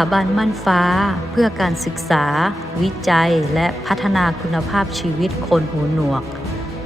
ถาบันมั่นฟ้า เพื่อการศึกษา วิจัย และพัฒนาคุณภาพชีวิตคนหูหนวก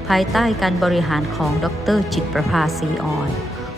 ภายใต้การบริหารของดรจิตประภาสีอ่อน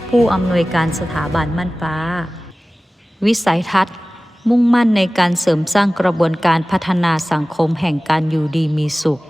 ผู้อำนวยการสถาบันมั่นฟ้า วิสัยทัศน์ มุ่งมั่นในการเสริมสร้างกระบวนการพัฒนาสังคมแห่งการอยู่ดีมีสุข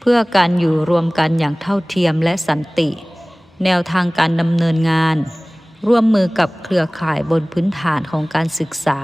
เพื่อการอยู่รวมกันอย่างเท่าเทียมและสันติ แนวทางการดำเนินงาน ร่วมมือกับเครือข่ายบนพื้นฐานของการศึกษา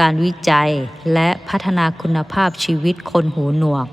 การวิจัย และพัฒนาคุณภาพชีวิตคนหูหนวก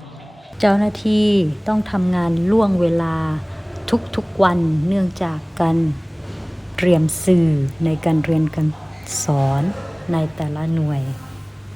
เจ้าหน้าที่ต้องทำงานล่วงเวลาทุกๆวันเนื่องจากการเตรียมสื่อในการเรียนการสอนในแต่ละหน่วย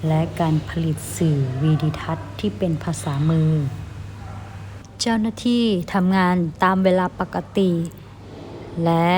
และการผลิตสื่อวีดิทัศน์ที่เป็นภาษามือ เจ้าหน้าที่ทำงานตามเวลาปกติ และ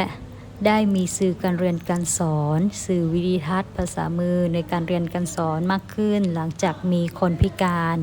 ได้มีสื่อการเรียนการสอน สื่อวิดีทัศน์ ภาษามือในการเรียนการสอนมากขึ้น หลังจากมีคนพิการ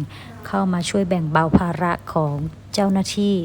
เข้ามาช่วยแบ่งเบาภาระของเจ้าหน้าที่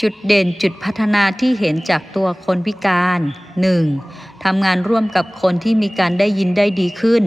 จุดเด่นจุดพัฒนาที่เห็นจากตัวคนพิการ 1. ทำงานร่วมกับคนที่มีการได้ยินได้ดีขึ้น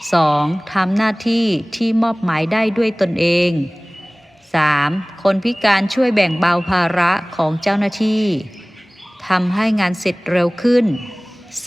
2. ทำหน้าที่ที่มอบหมายได้ด้วยตนเอง 3. คนพิการช่วยแบ่งเบาภาระของเจ้าหน้าที่ ทำให้งานเสร็จเร็วขึ้น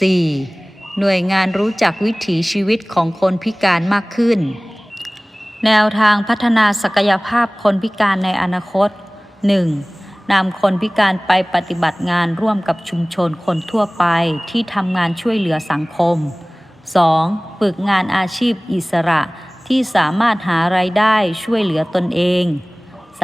4. หน่วยงานรู้จักวิถีชีวิตของคนพิการมากขึ้น แนวทางพัฒนาศักยภาพคนพิการในอนาคต 1. นำคนพิการไปปฏิบัติงานร่วมกับชุมชนคนทั่วไปที่ทำงานช่วยเหลือสังคม 2. ฝึกงานอาชีพอิสระที่สามารถหารายได้ช่วยเหลือตนเอง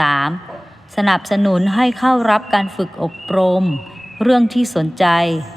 3. สนับสนุนให้เข้ารับการฝึกอบรม เรื่องที่สนใจ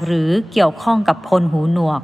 หรือเกี่ยวข้องกับคนหูหนวก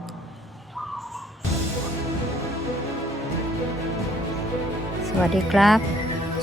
สวัสดีครับ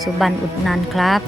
สุบันอุดนันครับ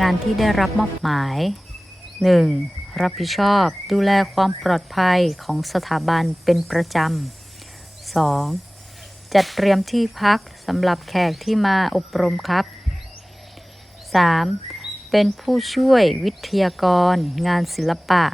งานที่ได้รับมอบหมาย 1. รับผิดชอบดูแลความปลอดภัยของสถาบันเป็นประจำ 2. จัดเตรียมที่พักสำหรับแขกที่มาอบรมครับ 3. เป็นผู้ช่วยวิทยากร งานศิลปะ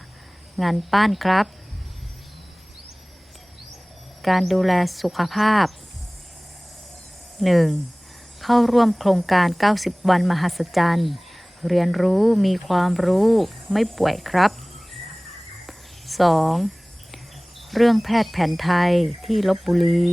งานป้านครับ การดูแลสุขภาพ 1. เข้าร่วมโครงการ 90 วันมหัศจรรย์ เรียนรู้มีความรู้ไม่ป่วยครับ 2. เรื่องแพทย์แผนไทยที่ลบบุรี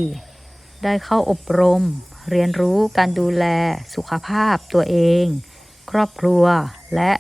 ได้เข้าอบรม เรียนรู้การดูแลสุขภาพตัวเอง ครอบครัวและ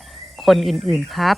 คนอื่นๆครับ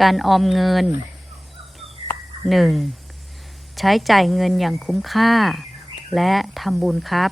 การออมเงิน 1. ใช้จ่ายเงินอย่างคุ้มค่า และทำบุญครับ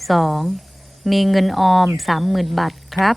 2. มีเงินออม 30,000 บาทครับ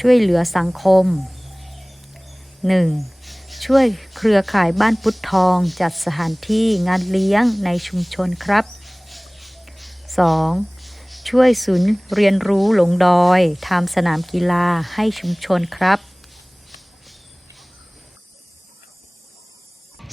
ช่วยเหลือสังคม 1. ช่วยเครือข่ายบ้านพุทธทอง จัดสถานที่งานเลี้ยงในชุมชนครับ 2. ช่วยศูนย์เรียนรู้หลงดอยทำสนามกีฬาให้ชุมชนครับ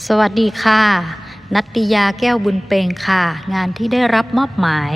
สวัสดีค่ะ นัตติยาแก้วบุญเปงค่ะ งานที่ได้รับมอบหมาย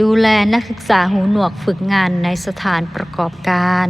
ดูแลนักศึกษาหูหนวกฝึกงานในสถานประกอบการ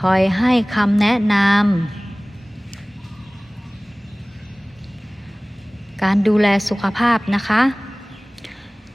คอยให้คำแนะนำ การดูแลสุขภาพนะคะ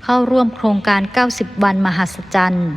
เข้าร่วมโครงการ 90 วันมหัศจรรย์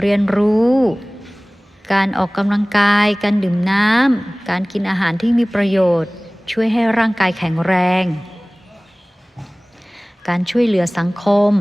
เรียนรู้ การออกกำลังกาย การดื่มน้ำ การกินอาหารที่มีประโยชน์ ช่วยให้ร่างกายแข็งแรง การช่วยเหลือสังคม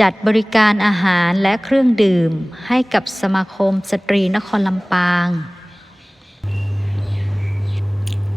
จัดบริการอาหารและเครื่องดื่มให้กับสมาคมสตรีนครลำปาง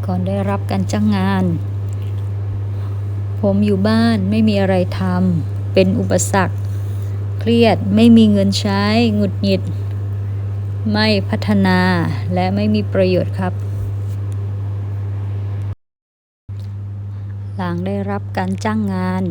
ก่อนได้รับการจ้างงาน ผมอยู่บ้านไม่มีอะไรทำเป็นอุปสรรค เครียดไม่มีเงินใช้หงุดหงิด ไม่พัฒนาและไม่มีประโยชน์ครับ หลังได้รับการจ้างงาน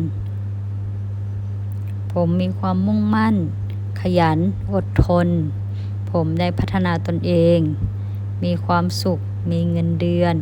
ผมมีความมุ่งมั่น ขยัน อดทน ผมได้พัฒนาตนเอง มีความสุข มีเงินเดือน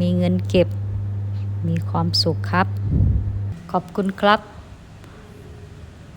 มีเงินเก็บ มีความสุขครับ ขอบคุณครับ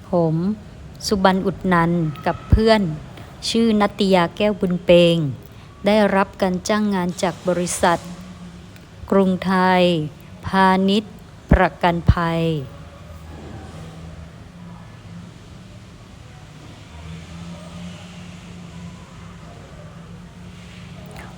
ผมสุบันอุดนันกับเพื่อน ชื่อนัตติยาแก้วบุญเปง ได้รับการจ้างงานจากบริษัท กรุงไทย พาณิชย์ ประกันภัย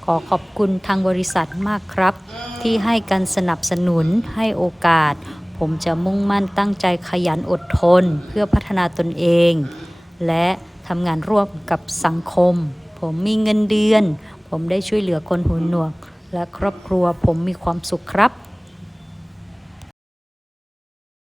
ขอขอบคุณทางบริษัทมากครับ ที่ให้การสนับสนุนให้โอกาส ผมจะมุ่งมั่นตั้งใจขยันอดทน เพื่อพัฒนาตนเอง และทำงานร่วมกับสังคม ผมมีเงินเดือน ผมได้ช่วยเหลือคนหูหนวก และครอบครัวผมมีความสุขครับ